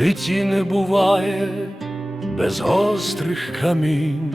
житті не буває без гострих камінь.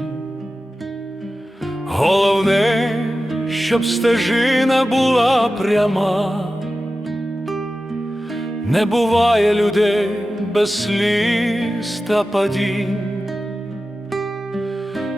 Головне, щоб стежина була пряма, не буває людей без сліз та падінь.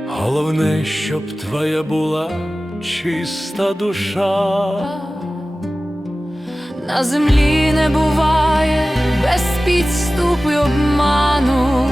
Головне, щоб твоя була чиста душа. На землі не буває без підступу й обману.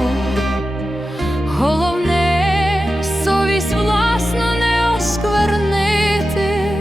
Головне совість власну не осквернити,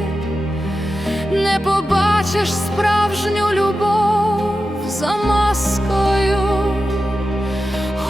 не побачиш справжню любов за маскою.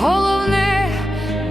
Головне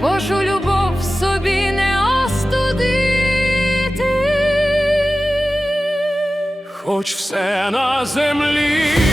Божу любов собі не остудити. Хоч все на землі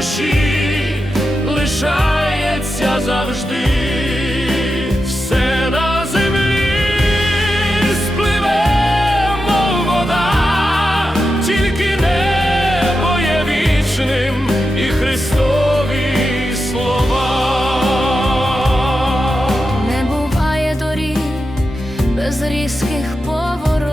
Machine.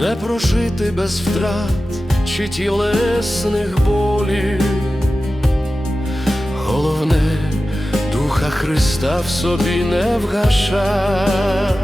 Не прожити без втрат чи тілесних болів. Головне, Духа Христа в собі не вгашать,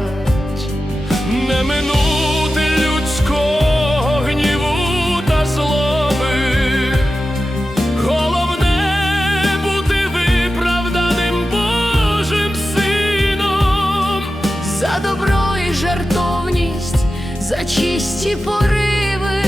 чисті пориви.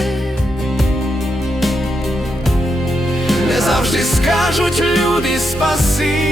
Не завжди скажуть люди спасибі,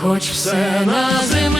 хоч все на землі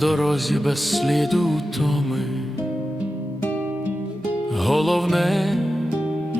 дорозі без сліду утоми. Головне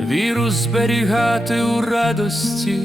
віру зберігати у радості,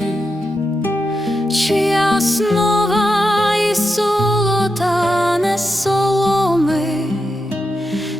Чия основа і золота не соломи,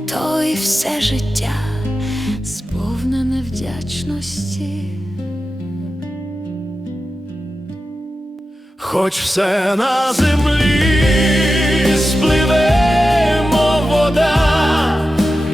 то і все життя сповнене вдячності. хоч все на землі спливе, мов вода,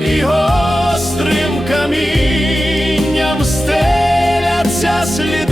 і гострим камінням стеляться сліди,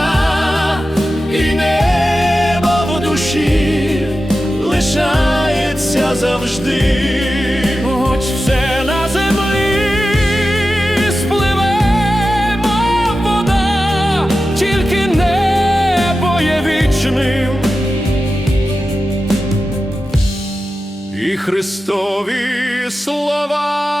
Христові слова.